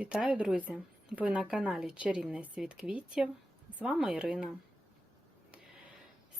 Вітаю, друзі! Ви на каналі Чарівний світ квітів. З вами Ірина.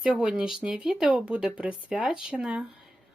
Сьогоднішнє відео буде присвячене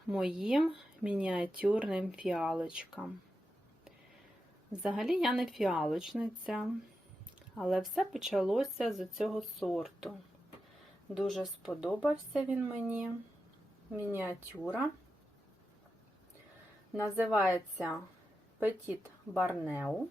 моїм мініатюрним фіалочкам. Взагалі, я не фіалочниця, але все почалося з цього сорту. Дуже сподобався він мені. Мініатюра. Називається Petit Барнеу.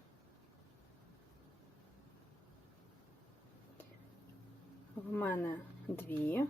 В мене дві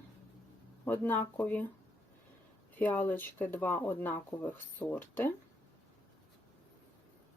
однакові фіалочки, два однакових сорти.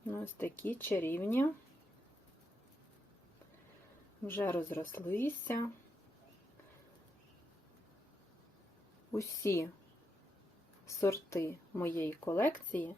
Ось такі чарівні, вже розрослися. Усі сорти моєї колекції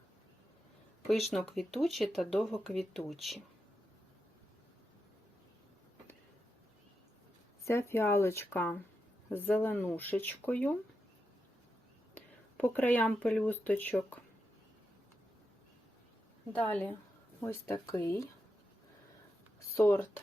пишно-квітучі та довгоквітучі. Ця фіалочка з зеленушечкою по краям пелюсточок. Далі ось такий сорт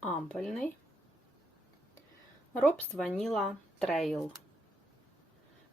ампельний, Робс Ваніла Трейл.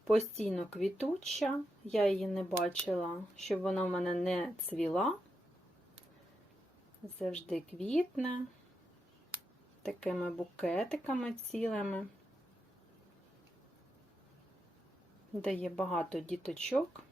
Постійно квітуча, я її не бачила, щоб вона в мене не цвіла. Завжди квітне, такими букетиками цілими. де є багато діточок.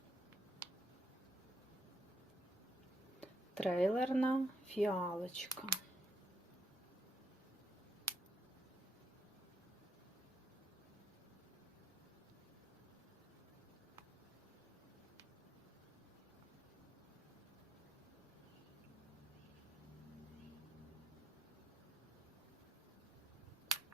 Трейлерна фіалочка.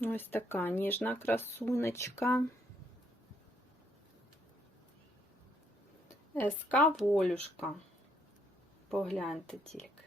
Ось така ніжна красунечка. СК Волюшка. Погляньте тільки.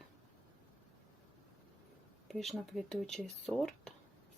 Пишно квітучий сорт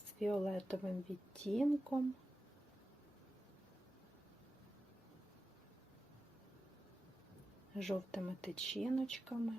з фіолетовим відтінком. Жовтими течіночками.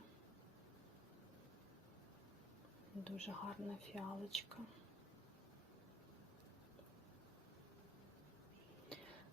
Дуже гарна фіалочка.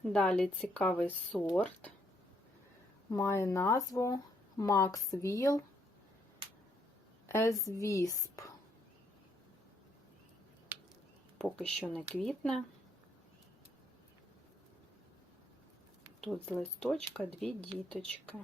Далі цікавий сорт. Має назву Maxwell Wisp. Поки що не квітне. Тут з листочка дві діточки.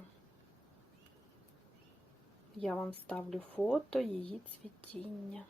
Я вам ставлю фото її цвітіння.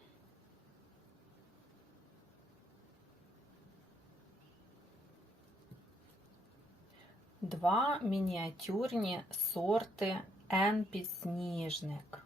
Два мініатюрні сорти Н-підсніжник.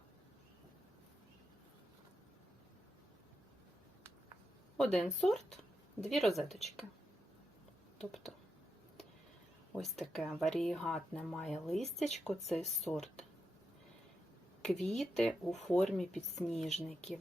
Один сорт, дві розеточки. Тобто, ось таке варієгатне має листячко, цей сорт. Квіти у формі підсніжників.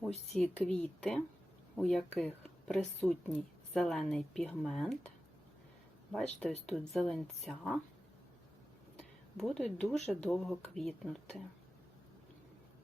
Усі квіти, у яких присутній зелений пігмент. Бачите, ось тут зеленця, будуть дуже довго квітнути,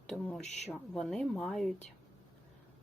тому що вони мають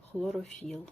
хлорофіл.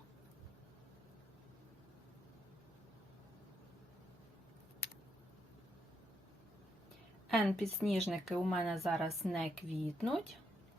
Н-підсніжники у мене зараз не квітнуть,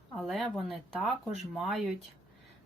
але вони також мають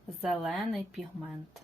зелений пігмент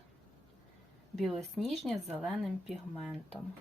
білосніжні з зеленим пігментом.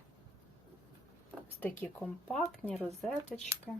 Ось такі компактні розеточки.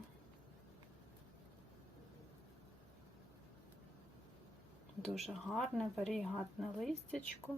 Дуже гарне, варігатне листячко.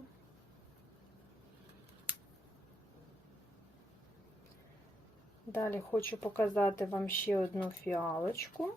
Далі хочу показати вам ще одну фіалочку.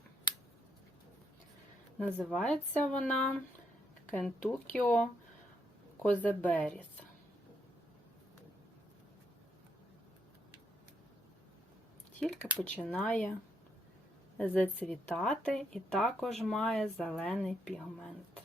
Називається вона Кентукіо Козеберіс. Тільки починає зацвітати і також має зелений пігмент.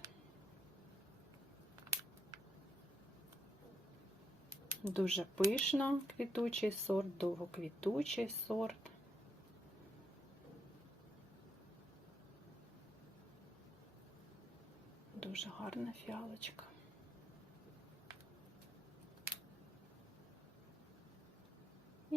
Дуже пишно квітучий сорт, довгоквітучий сорт. Дуже гарна фіалочка.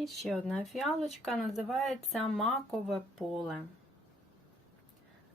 І ще одна фіалочка називається макове поле.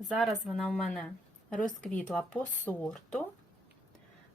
Зараз вона в мене розквітла по сорту.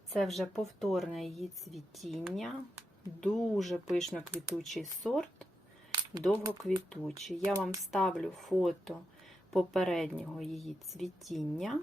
Це вже повторне її цвітіння. Дуже пишно квітучий сорт, довгоквітучий. Я вам ставлю фото попереднього її цвітіння.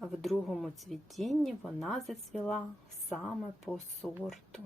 В другому цвітінні вона зацвіла саме по сорту.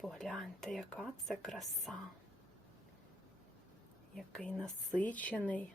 Погляньте, яка це краса, який насичений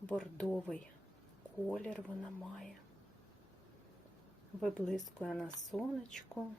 бордовий колір вона має. Виблискує на сонечку.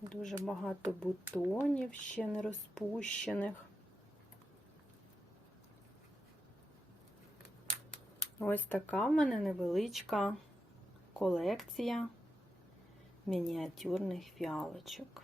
Дуже багато бутонів ще не розпущених. Ось така в мене невеличка колекція мініатюрних фіалочок.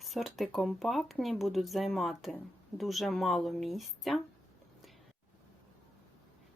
Сорти компактні, будуть займати дуже мало місця.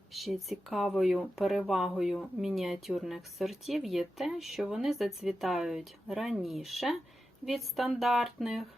Ще цікавою перевагою мініатюрних сортів є те, що вони зацвітають раніше від стандартних,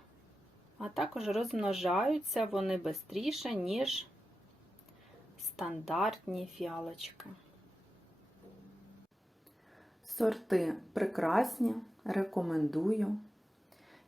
а також розмножаються вони швидше, ніж стандартні фіалочки. Сорти прекрасні, рекомендую.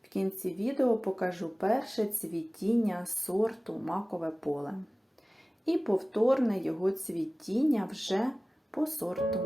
В кінці відео покажу перше цвітіння сорту макове поле і повторне його цвітіння вже по сорту.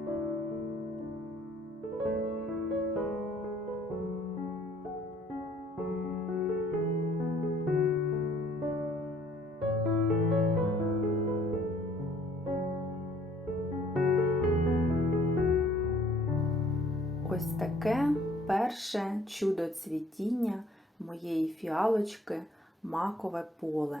Ось таке перше чудо цвітіння моєї фіалочки макове поле.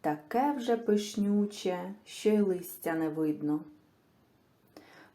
Таке вже пишнюче, що й листя не видно.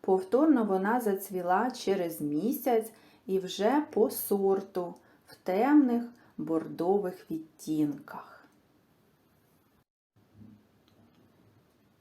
Повторно вона зацвіла через місяць і вже по сорту в темних бордових відтінках.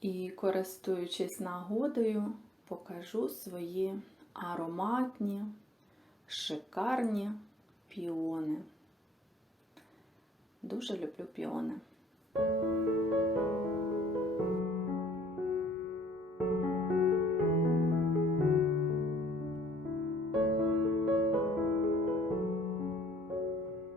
І, користуючись нагодою, покажу свої ароматні, шикарні піони. Дуже люблю піони.